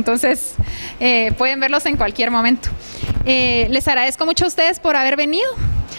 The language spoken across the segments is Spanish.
Entonces, eh, pueden verlos en cualquier momento. Eh, les agradezco mucho a ustedes por haber venido.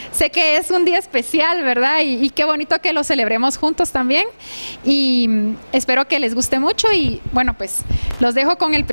Sé que es un día especial, ¿verdad? Y, y qué bonito que nos celebremos juntos también. Y espero que les guste mucho y bueno, pues nos vemos con el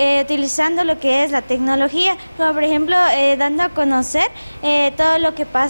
utilizando lo que la tecnología, por ejemplo, dando a todo lo que pasa